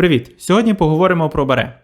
Привіт! Сьогодні поговоримо про баре.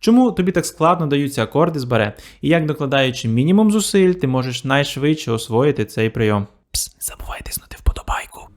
Чому тобі так складно даються акорди з баре, і як докладаючи мінімум зусиль, ти можеш найшвидше освоїти цей прийом. Пс, забувай тиснути вподобайку.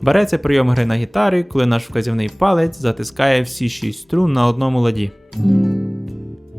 Баре це прийом гри на гітарі, коли наш вказівний палець затискає всі шість струн на одному ладі.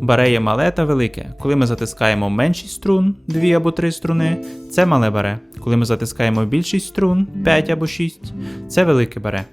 Баре є мале та велике. Коли ми затискаємо меншість струн, 2 або 3 струни, це мале баре. Коли ми затискаємо більшість струн, 5 або 6, це велике баре.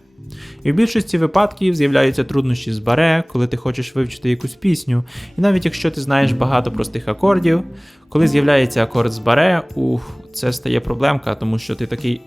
І в більшості випадків з'являються труднощі з баре, коли ти хочеш вивчити якусь пісню, і навіть якщо ти знаєш багато простих акордів, коли з'являється акорд з баре, ух, це стає проблемка, тому що ти такий.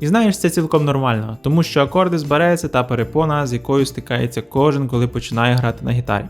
І знаєш, це цілком нормально, тому що акорди з баре це та перепона, з якою стикається кожен, коли починає грати на гітарі.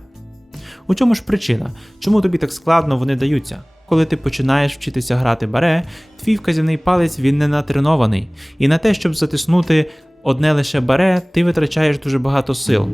У чому ж причина? Чому тобі так складно вони даються? Коли ти починаєш вчитися грати баре, твій вказівний палець він не натренований, і на те, щоб затиснути одне лише баре, ти витрачаєш дуже багато сил.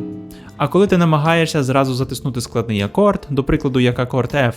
А коли ти намагаєшся зразу затиснути складний акорд, до прикладу, як акорд F,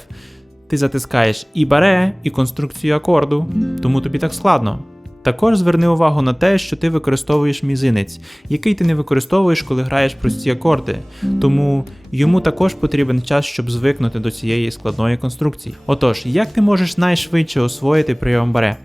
ти затискаєш і баре, і конструкцію акорду, тому тобі так складно. Також зверни увагу на те, що ти використовуєш мізинець, який ти не використовуєш, коли граєш прості акорди, тому йому також потрібен час, щоб звикнути до цієї складної конструкції. Отож, як ти можеш найшвидше освоїти прийом баре?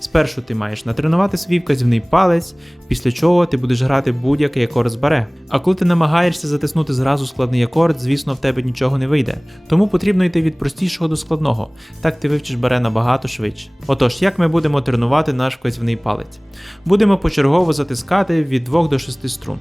Спершу ти маєш натренувати свій вказівний палець, після чого ти будеш грати будь-який акорд з баре. А коли ти намагаєшся затиснути зразу складний акорд, звісно, в тебе нічого не вийде. Тому потрібно йти від простішого до складного. Так ти вивчиш баре набагато швидше. Отож, як ми будемо тренувати наш вказівний палець? Будемо почергово затискати від 2 до 6 струн.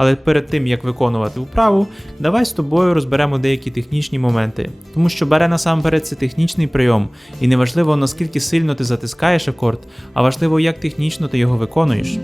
Але перед тим як виконувати вправу, давай з тобою розберемо деякі технічні моменти, тому що бере насамперед це технічний прийом, і не важливо наскільки сильно ти затискаєш акорд, а важливо, як технічно ти його виконуєш.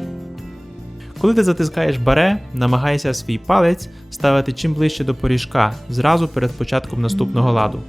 Коли ти затискаєш баре, намагайся свій палець ставити чим ближче до поріжка, зразу перед початком наступного ладу.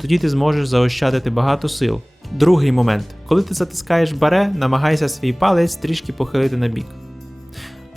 Тоді ти зможеш заощадити багато сил. Другий момент. Коли ти затискаєш баре, намагайся свій палець трішки похилити на бік.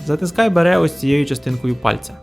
Затискай баре ось цією частинкою пальця.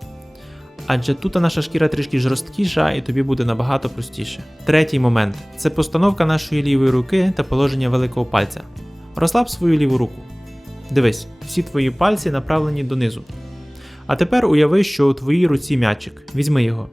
Адже тут наша шкіра трішки жорсткіша і тобі буде набагато простіше. Третій момент це постановка нашої лівої руки та положення великого пальця. Розслаб свою ліву руку. Дивись, всі твої пальці направлені донизу. А тепер уяви, що у твоїй руці м'ячик. Візьми його.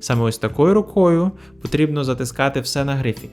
Саме ось такою рукою потрібно затискати все на грифі.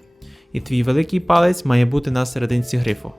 І твій великий палець має бути на серединці грифу.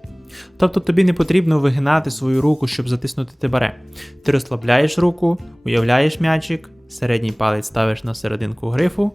Тобто тобі не потрібно вигинати свою руку, щоб затиснути те баре. Ти розслабляєш руку, уявляєш м'ячик, середній палець ставиш на серединку грифу,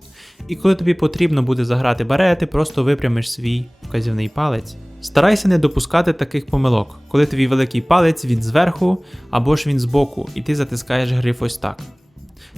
і коли тобі потрібно буде заграти баре, ти просто випрямиш свій вказівний палець. Старайся не допускати таких помилок, коли твій великий палець він зверху або ж він збоку, і ти затискаєш гриф ось так.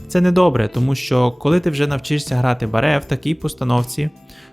Це не добре, тому що коли ти вже навчишся грати баре в такій постановці,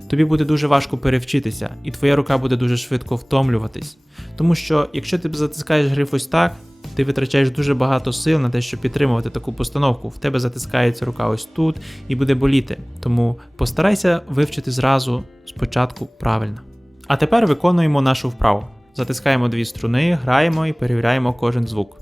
тобі буде дуже важко перевчитися, і твоя рука буде дуже швидко втомлюватись. Тому що якщо ти затискаєш гриф ось так, ти витрачаєш дуже багато сил на те, щоб підтримувати таку постановку. В тебе затискається рука ось тут і буде боліти. Тому постарайся вивчити зразу спочатку правильно. А тепер виконуємо нашу вправу. Затискаємо дві струни, граємо і перевіряємо кожен звук.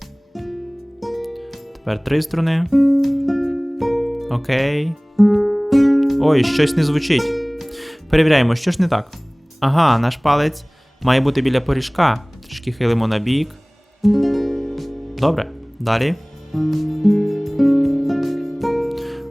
Тепер три струни. Окей. Ой, щось не звучить. Перевіряємо, що ж не так. Ага, наш палець має бути біля поріжка. Трішки хилимо на бік. Добре. Далі.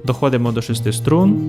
Доходимо до шести струн.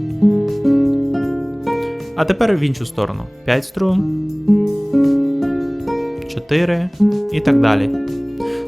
А тепер в іншу сторону. 5 струн. 4 і так далі.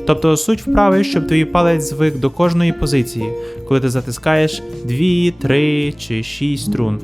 Тобто суть вправи, щоб твій палець звик до кожної позиції, коли ти затискаєш 2, 3 чи 6 струн.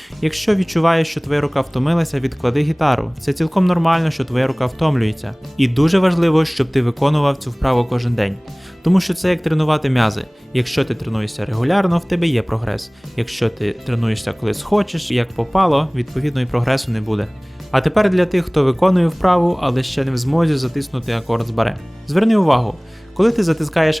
Якщо відчуваєш, що твоя рука втомилася, відклади гітару. Це цілком нормально, що твоя рука втомлюється. І дуже важливо, щоб ти виконував цю вправу кожен день. Тому що це як тренувати м'язи. Якщо ти тренуєшся регулярно, в тебе є прогрес. Якщо ти тренуєшся коли схочеш, як попало, відповідно і прогресу не буде. А тепер для тих, хто виконує вправу, але ще не в змозі затиснути акорд з баре. Зверни увагу, коли ти затискаєш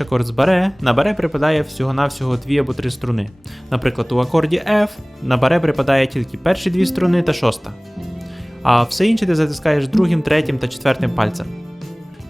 акорд з баре, на баре припадає всього-навсього дві або три струни. Наприклад, у акорді F на баре припадає тільки перші дві струни та шоста. А все інше ти затискаєш другим, третім та четвертим пальцем.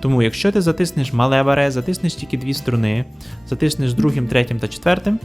Тому, якщо ти затиснеш мале баре, затиснеш тільки дві струни, затиснеш другим, третім та четвертим,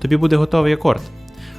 тобі буде готовий акорд.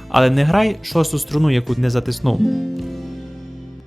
Але не грай шосту струну, яку не затиснув.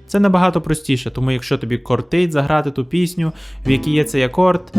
Це набагато простіше, тому якщо тобі кортить заграти ту пісню, в якій є цей акорд,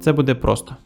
це буде просто.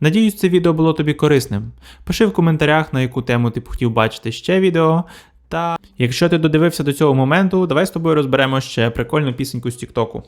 Надіюсь, це відео було тобі корисним. Пиши в коментарях, на яку тему ти б хотів бачити ще відео. Та якщо ти додивився до цього моменту, давай з тобою розберемо ще прикольну пісеньку з Тіктоку.